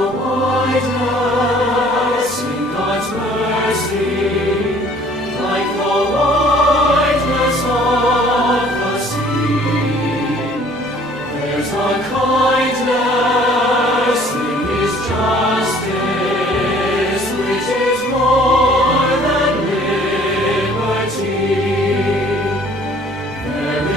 the sing God's mercy.